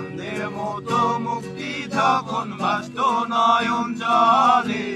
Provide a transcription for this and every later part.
চাঁদের মতো মুক্তি যখন বাস্ত নয়ন জলে,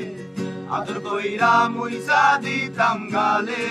আদর কইরা মুইসা দিতাম গালে।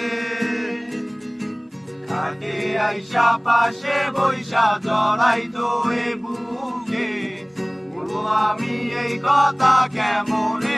খাটে আইসা পাশে বৈশা জড়াই তো এ বুকে আমি এই কথা কেমনে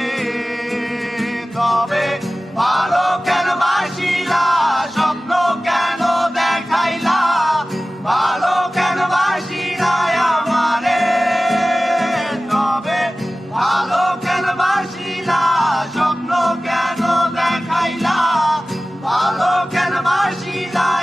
Navajida.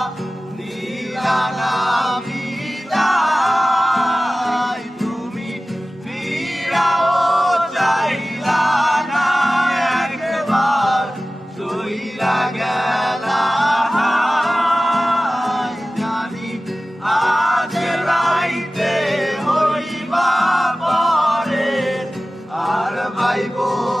aibon